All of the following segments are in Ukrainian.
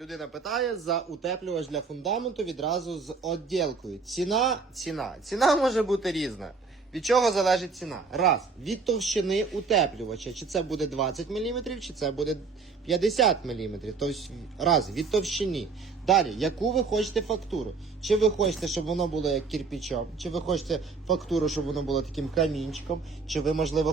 Людина питає за утеплювач для фундаменту відразу з відділкою. Ціна, ціна. Ціна може бути різна. Від чого залежить ціна? Раз. Від товщини утеплювача. Чи це буде 20 мм, чи це буде 50 мм. Тобто, раз, від товщини. Далі, яку ви хочете фактуру? Чи ви хочете, щоб воно було як кирпичом, чи ви хочете фактуру, щоб воно було таким камінчиком, чи ви, можливо,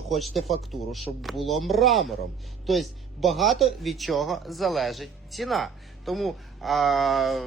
хочете фактуру, щоб було мрамором. Тобто багато від чого залежить ціна. Тому а,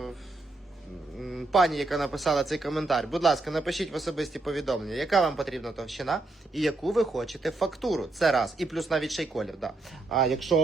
пані, яка написала цей коментар, будь ласка, напишіть в особисті повідомлення, яка вам потрібна товщина і яку ви хочете фактуру. Це раз. І плюс навіть ще й колір. Да. А якщо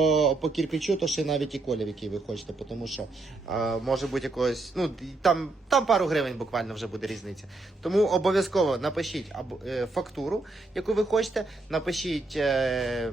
по кирпичу, то ще навіть і колір, який ви хочете, тому що а, може бути якогось. Ну, там, там пару гривень буквально вже буде різниця. Тому обов'язково напишіть або, е, фактуру, яку ви хочете. Напишіть, е,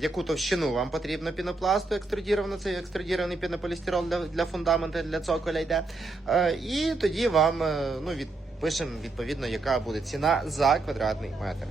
яку товщину вам потрібно пінопласту екструдіровано, це екструдірований пінополістирол для, для фундамента, для цоколя йде. Е, і тоді вам е, ну, відпишемо відповідно, яка буде ціна за квадратний метр.